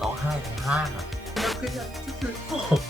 ร้องไห้ในห้างอะแล้วก็อยากจะซื้อของ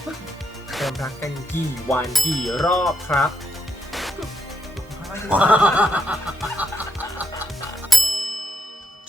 เติมรักกันกี่วันกี่รอบครับ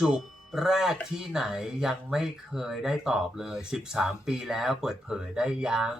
จุกแรกที่ไหนยังไม่เคยได้ตอบเลย 13 ปีแล้วเปิดเผยได้ยัง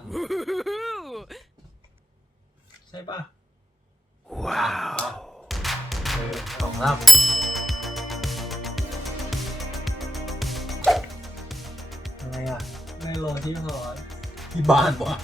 ใช่ป่ะว้าวสองรับ ไม่โลที่พอร์ตที่บ้านวะ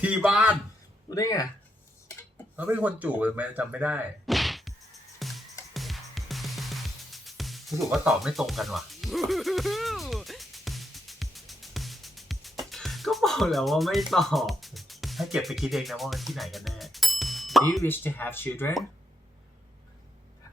ที่บ้านรู้ได้ไงเขาเป็นคนจู่เลยไหมจำไม่ได้รู้สึกว่าตอบไม่ตรงกันว่ะ ก็บอกแล้วว่าไม่ตอบ ให้เก็บไปคิดเองนะว่ามันที่ไหนกันแน่ Do you wish to have children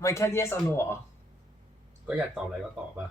มันแค่ yes or no เหรอ ก็อยากตอบอะไรก็ตอบป่ะ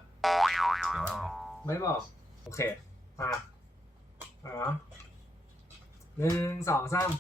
ไม่บอก โอเคมาอะหนึ่งสองสาม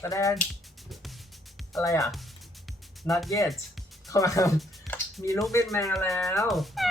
แสดงอะไรอะ not yet เข้ามามีลูกเป็นแมวแล้วอ่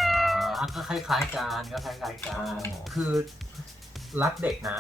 าก็คล้ายๆกันก็คล้ายๆกันอ๋อคือรักเด็กนะ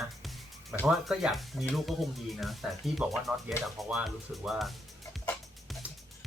หมายความว่าก็อยากมีลูกก็คงดีนะ แต่ที่บอกว่า not yet อะเพราะว่ารู้สึกว่า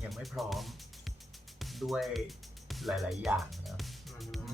ยังไม่พร้อมด้วย หลาย ๆ อย่างนะ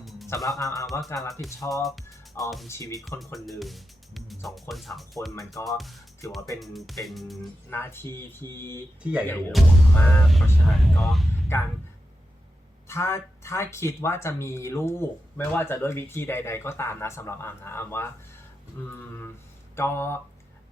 มสำหรับอาร์มอาร์มว่าการรับผิดชอบออมชีวิตคนคนหนึ่งอืมสองคนสามคนมันก็ถือว่าเป็นเป็นหน้าที่ที่ที่ใหญ่หลวงวงมาก เพราะฉะนั้นก็การถ้าถ้าคิดว่าจะมีลูก ไม่ว่าจะด้วยวิธีใด ๆ ก็ตามนะสำหรับอาร์มนะอาร์มว่า อืมก็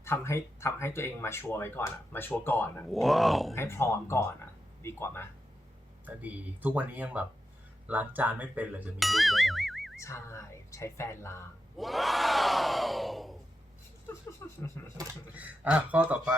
ทำให้ทำให้ตัวเองมาชัวร์ไว้ก่อนอะมาชัวร์ก่อนอะ Wow. ให้พร้อมก่อนอะดีกว่าไหมก็ดี ทุกวันนี้ยังแบบ ล้างจานไม่เป็นเลยจะมีลูกได้ไงใช่ ใช้แฟนล้าง อะข้อต่อไป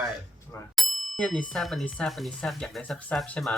มาเนี่ยอันนี้แซบอันนี้แซบอันนี้แซบอยากได้แซบๆใช่ไหม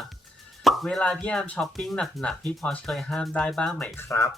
เวลาพี่อาร์มช้อปปิ้งหนักๆพี่พอชเคยห้ามได้บ้างไหมครับ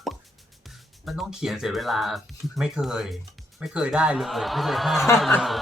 มันต้องเขียนเสียเวลา ไม่เคย ไม่เคยได้เลย ไม่เคยห้ามได้เลย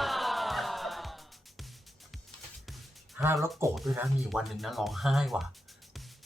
ห้ามแล้วโกรธด้วยนะมีวันหนึ่งนะร้องไห้ว่ะ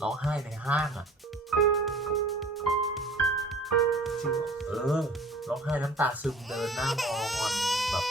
ร้องไห้ในห้างอะ เออร้องไห้น้ำตาซึมเดินหน้ามองแบบ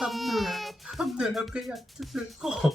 ทำเหนื่อยทำเหนื่อยก็อยากจะซื้อของ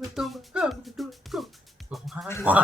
ไม่ต้องมาห้ามกันด้วยก็ร้องไห้ว่ะ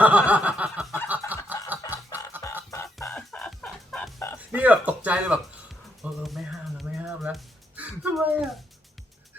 นี่แบบตกใจเลยแบบเออไม่ห้ามแล้วไม่ห้ามแล้วทำไมอะ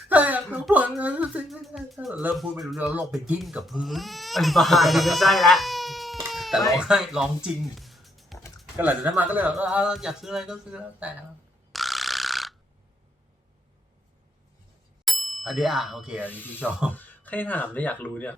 ใช่อะน้องปวดแล้วสิไม่ได้เริ่มพูดไม่รู้เรื่องแล้วลงไปดิ้นกับพื้นอธิบายไม่ใช่ละแต่ร้องไห้ร้องจริง ก็หลังจากนั้นมาก็เลยแบบเออเอาอยากซื้ออะไรก็ซื้อแล้วแต่ อันนี้อะโอเค อันนี้ที่ชอบใครถามเลยอยากรู้เนี่ย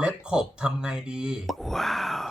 เล็บขบทำไงดี Wow.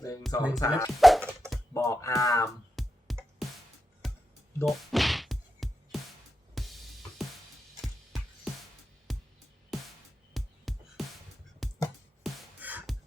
หนึ่งสองสามบอกอาร์มดก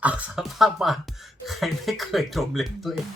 เอาสภาพมา ใครไม่เคยดมเล็บตัวเอง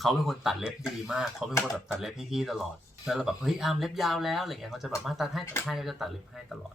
เขาเป็นคนตัดเล็บดีมาก เขาเป็นคนแบบตัดเล็บให้พี่ตลอด แล้วเราแบบเฮ้ยอาร์มเล็บยาวแล้วอะไรเงี้ยเขาจะแบบมาตัดให้ตัดให้เขาจะตัดเล็บให้ตลอด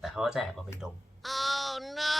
แต่เขาก็จะแอบเอาไปดม Oh no.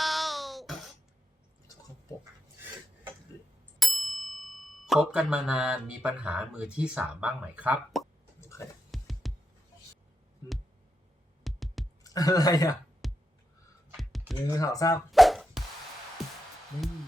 คบกันมานานมีปัญหามือที่สามบ้างไหมครับโอเคอืมอะไรอะ หนึ่งสองสามอืม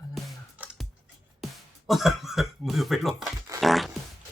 อะไรอะ มือไปลง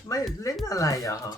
ไม่เล่นอะไรอะฮะ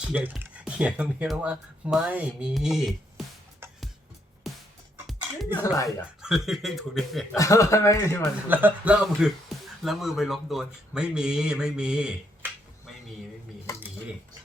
เขียนเขียนตรงนี้แล้วว่า ไม่มีเล่นอะไรอะเลขถูกได้ไงไม่มีมันแล้วแล้วเอามือแล้วมือไปลบโดน ไม่มีไม่มี ไม่มีไม่มีไม่มี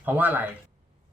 เพราะว่าอะไร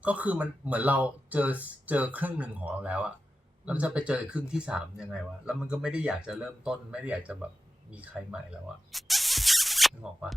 ก็คือมันเหมือนเราเจอเจอครึ่งหนึ่งของเราแล้วอะแล้วจะไปเจอครึ่งที่สามยังไงวะ แล้วมันก็ไม่ได้อยากจะเริ่มต้น ไม่ได้อยากจะแบบมีใครใหม่แล้วอะนึกออกปะ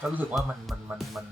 ก็รู้สึกว่ามันมันมันมัน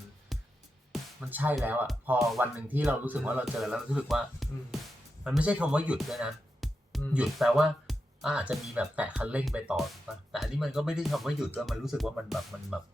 มันใช่แล้วอะพอวันหนึ่งที่เรารู้สึกว่าเราเจอแล้วเรารู้สึกว่า อืมันไม่ใช่คำว่าหยุดด้วยนะหยุดแปลว่าอาจจะมีแบบแตะคันเร่งไปต่อถูกปะแต่อันนี้มันก็ไม่ได้คำว่าหยุดด้วยมันรู้สึกว่ามันแบบมันแบบ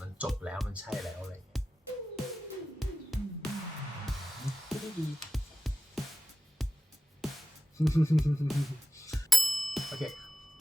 มันจบแล้วมันใช่แล้วอะไรอย่างเงี้ย ได้ดี okay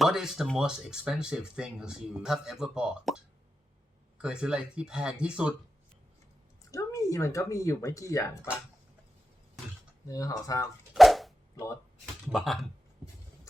what is the most expensive things you have ever bought เคยซื้ออะไรที่แพงที่สุด ก็มีมันก็มีอยู่ไม่กี่อย่างปะเนื้อหอมซ้ำรถ บ้าน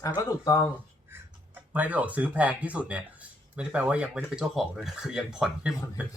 อะก็ถูกต้อง ไม่ได้บอกซื้อแพงที่สุดเนี่ย ไม่ได้แปลว่ายังไม่ได้เป็นเจ้าของเลย คือยังผ่อนไม่หมดเลย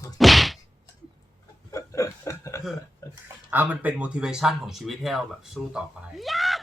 อะมันเป็น motivation ของชีวิตให้เราแบบสู้ต่อไป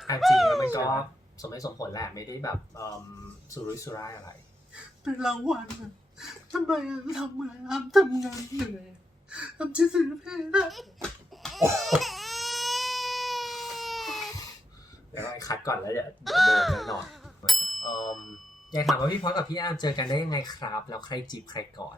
อะจริงแล้วมันก็สมเหตุสมผลแหละไม่ได้แบบเอิ่มสุรุ่ยสุร่ายอะไร เป็นรางวัลอะทำไมอะทำงานทำทำงานเหนื่อยทำชื่อซื้อเพลงอะเดี๋ยวเราคัดก่อนแล้วเดี๋ยวเดี๋ยวโดนแน่นอนเอิ่มอยากถามว่าพี่พอสกับพี่อาร์มเจอกันได้ยังไงครับ แล้วใครจีบใครก่อน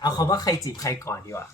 เอาคำว่าใครจีบใครก่อนดีกว่า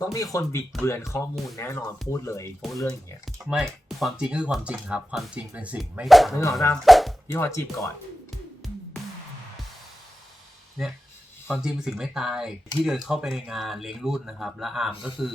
ต้องมีคนบิดเบือนข้อมูลแน่นอนพูดเลยพวกเรื่องอย่างเงี้ยไม่ความจริงก็คือความจริงครับ ความจริงเป็นสิ่งไม่หนึ่งสองสามพี่พอสจีบก่อน เนี่ย ความจริงเป็นสิ่งไม่ตาย ที่เดินเข้าไปในงานเลี้ยงรุ่นนะครับ แล้วอาร์มก็คือ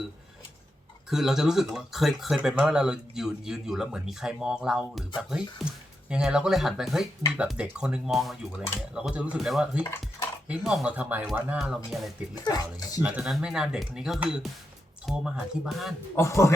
คือเราจะรู้สึกว่าเคยเคยเป็นไหมเวลาเรายืนยืนอยู่แล้วเหมือนมีใครมองเราหรือแบบเฮ้ยยังไงเราก็เลยหันไปเฮ้ยมีแบบเด็กคนนึงมองเราอยู่อะไรเงี้ยเราก็จะรู้สึกได้ว่าเฮ้ยเฮ้ยมองเราทำไมวะหน้าเรามีอะไรติดหรือเปล่าอะไรเงี้ยหลังจากนั้นไม่นานเด็กคนนี้ก็คือ โทรมาหาที่บ้านโอ้ย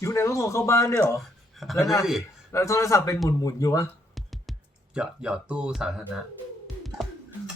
อยู่ในต้องโทรเข้าบ้านด้วยเหรอ แล้วไงดูดิแล้วโทรศัพท์เป็นหมุนๆอยู่วะหยอดหยอดตู้สาธารณะ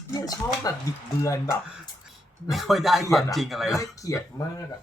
เนี่ยชอบแบบบิดเบือนแบบไม่ค่อยได้ความจริงอะไรหรอกน่าเกลียดมากอะ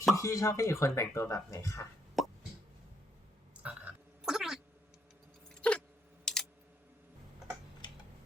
พี่พี่ชอบให้อีกคนแต่งตัวแบบไหนคะ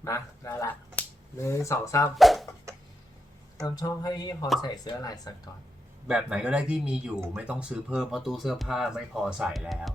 มาได้ละหนึ่งสองสามจำชอบให้พี่พอใส่เสื้อลายสักก่อน แบบไหนก็ได้ที่มีอยู่ไม่ต้องซื้อเพิ่มเพราะตู้เสื้อผ้าไม่พอใส่แล้ว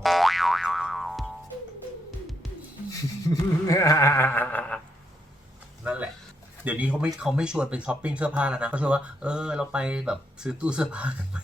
นั่นแหละ เดี๋ยวนี้เขาไม่เขาไม่ชวนไปช้อปปิ้งเสื้อผ้าแล้วนะเขาชวนว่าเออเราไปแบบซื้อตู้เสื้อผ้ากันไหม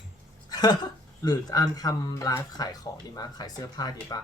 หรืออันทำไลฟ์ขายของดีมั้ยขายเสื้อผ้าดีปะ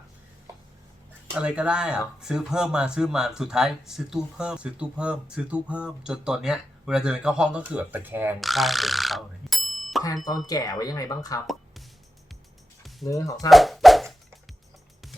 อะไรก็ได้อะซื้อเพิ่มมาซื้อมาสุดท้าย ซื้อตู้เพิ่ม ซื้อตู้เพิ่ม ซื้อตู้เพิ่ม จนตอนเนี้ยเวลาเดินเข้าห้องก็คือแบบตะแคงข้างเดินเข้าเลยแทนตอนแก่ไว้ยังไงบ้างครับเนื้อของสร้าง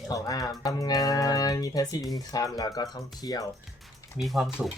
ของอามทำงานมี passive income แล้วก็ท่องเที่ยว มีความสุข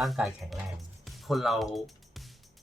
ร่างกายแข็งแรง คนเรา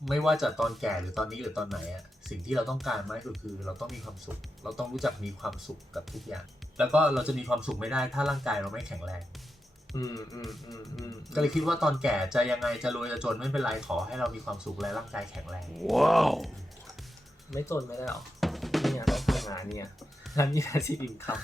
ไม่ว่าจะตอนแก่หรือตอนนี้หรือตอนไหนอะสิ่งที่เราต้องการมากที่สุดคือ เราต้องมีความสุข เราต้องรู้จักมีความสุขกับทุกอย่าง แล้วก็เราจะมีความสุขไม่ได้ถ้าร่างกายเราไม่แข็งแรง อืมอืมอืมอืมก็เลยคิดว่าตอนแก่จะยังไงจะรวยจะจนไม่เป็นไรขอให้เรามีความสุขและร่างกายแข็งแรง Wow. ไม่จนไม่ได้หรอนี่ไงต้องทำงานเนี่ยแล้วมี passive income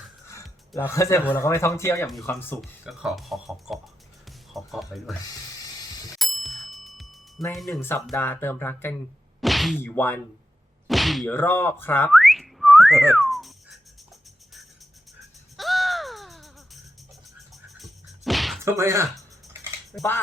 เราก็เสร็จหมดเราก็ไปท่องเที่ยวอย่างมีความสุข ก็ขอขอขอเกาะ ขอเกาะไปด้วย ในหนึ่งสัปดาห์เติมรักกันกี่วันกี่รอบครับ ทำไมอะ บ้า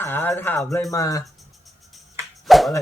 ถามเลยมาถามอะไร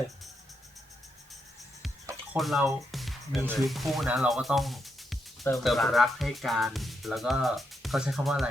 คนเรามีชีวิตคู่นะ เราก็ต้องเติมเติมรักรักให้กัน แล้วก็เขาใช้คำว่าอะไร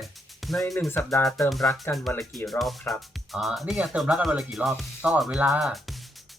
ในหนึ่งสัปดาห์เติมรักกันวันละกี่รอบครับ อ๋อ นี่ไงเติมรักกันวันละกี่รอบตลอดเวลา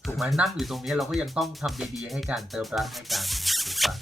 ถูกไหมนั่งอยู่ตรงนี้เราก็ยังต้องทำดีๆให้กัน เติมรักให้กันถูกปะ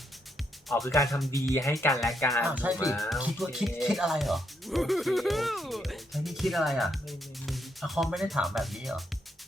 อ๋อคือการทำดีให้กันและกันอ้าวใช่สิถูกไหมคิดว่าคิดคิดอะไรเหรอโอเคโอเคโอเคใช่นี่คิดอะไรอะไม่ไม่ไม่อะเขาไม่ได้ถามแบบนี้เหรอ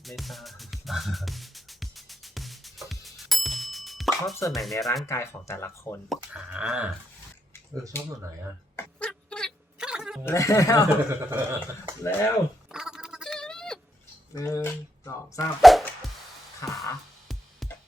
ไม่ทราบชอบส่วนไหนในร่างกายของแต่ละคนอ่าเออชอบส่วนไหนอะแล้ว แล้วหนึ่งสองสามขา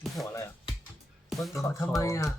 นี่หัวอะไรอะต้นคอทำไมอะ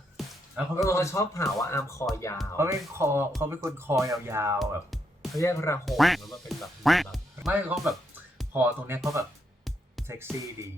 แล้วเขาเอเป็นอคนชอบหาว่าอามคอยาวเขาเป็นคอเขาเป็นคนคอยาวๆแบบเขาเรียกระหงหรือว่าเป็นแบบแบบไม่เขาแบบคอตรงเนี้ยเขาแบบเซ็กซี่ดี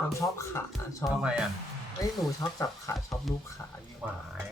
อามชอบขาชอบทำไมอะไอ้ยหนูชอบจับขาชอบลูกขานี่หวาย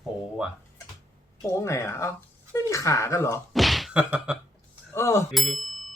โปอะโป้งไงอะเอ้าไม่มีขากันเหรอ เออ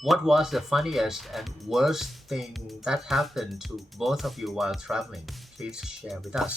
What was the funniest and worst thing that happened to both of you while traveling? Please share with us.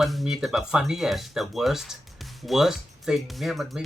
มันมีแต่แบบ funniest แต่ worst worst thing เนี่ยมันไม่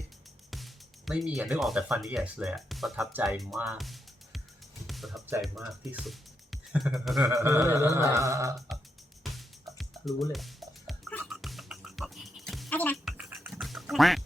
ไม่มีอะนึกออกแต่ funniest เลยอะประทับใจมาก ประทับใจมากที่สุด รู้เลยรื่องอะไรรู้เลย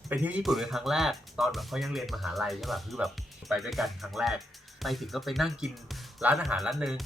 ไปเที่ยวญี่ปุ่นเป็นครั้งแรก ตอนแบบเขายังเรียนมหาลัยใช่ป่ะคือแบบ ไปด้วยกันครั้งแรก ไปถึงก็ไปนั่งกินร้านอาหารร้านหนึ่ง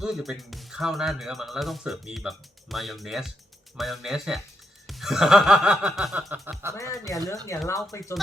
ก็จะเป็นข้าวหน้าเนื้อมั้งแล้วต้องเสิร์ฟมีแบบมายองเนสมายองเนสเนี่ยไม่อันเนี้ยเรื่องเนี้ยเล่าไปจน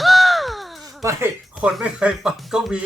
ไม่คนไม่เคยฟังก็มี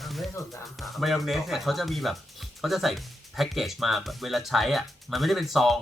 อะไม่สนใจถามมายองเนสเนี่ยเขาจะมีแบบเขาจะใส่แพ็กเกจมาแบบเวลาใช้อะ มันไม่ได้เป็นซอง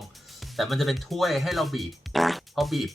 แต่มันจะเป็นถ้วยให้เราบีบพอบีบ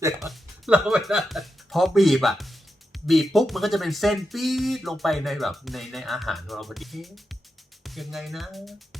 เดี๋ยว เราไม่ได้พอบีบอะ บีบปุ๊บมันก็จะเป็นเส้นปี๊ดลงไปในแบบในในอาหารของเราพอดียังไงนะ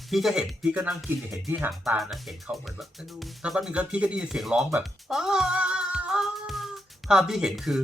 พี่ก็เห็นพี่ก็นั่งกินเห็นที่หางตานะเห็นเขาเหมือนแบบจะดูสักแป๊บนึงก็พี่ก็ได้ยินเสียงร้องแบบภาพที่เห็นคือ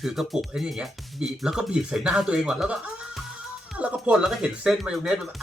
ถือกระปุกไอ้นี่อย่างเงี้ย บีบแล้วก็บีบใส่หน้าตัวเองว่ะแล้วก็แล้วก็พ่นแล้วก็เห็นเส้นมายองเนสแบบ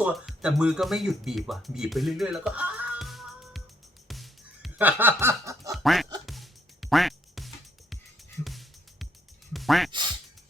ตัวแต่มือก็ไม่หยุดบีบว่ะ บีบไปเรื่อยๆ แล้วก็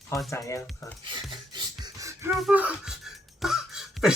พอใจยังครับเป็น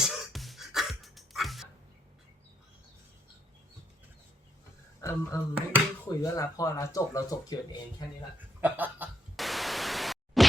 อืมอืมไม่ได้คุยด้วยละพอละจบเราจบเขียนเองแค่นี้ละ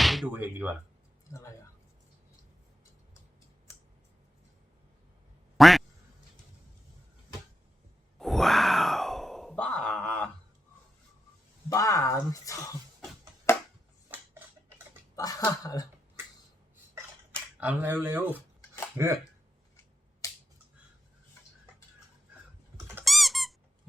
ให้ดูเองดีกว่าอะไรอะ Wow. บ้า บ้าไม่จบบ้า เอาเร็วเร็วๆเนี่ย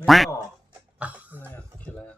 ไม่ออกอะไรอะเขียนอะไรอะ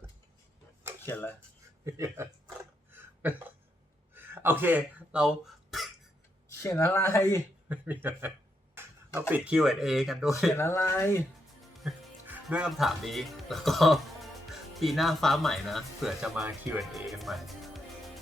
เขียนอะไร โอเค เราเขียนอะไร เราปิด Q&A กันด้วย เขียนอะไร ด้วยคำถามนี้ แล้วก็ปีหน้าฟ้าใหม่นะ เผื่อจะมา Q&A กันใหม่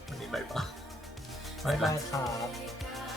วันนี้บายบาย บ๊ายบายครับ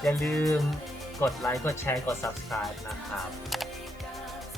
อย่าลืมกดไลค์ กดแชร์ กด subscribe นะครับ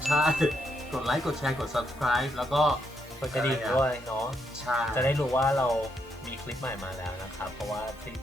ใช่ กดไลค์ กดแชร์ กด subscribe แล้วก็กดกระดิ่งด้วยเนาะ ใช่ จะได้รู้ว่าเรามีคลิปใหม่มาแล้วนะครับ เพราะว่าคลิป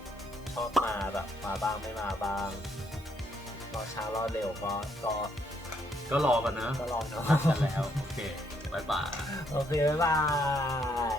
ชอบมาแบบมาบ้างไม่มาบ้าง รอช้ารอเร็วก็ก็ก็รอกันนะ ก็รอเนาะนัดกันแล้ว โอเคบายบาย โอเค บ๊ายบาย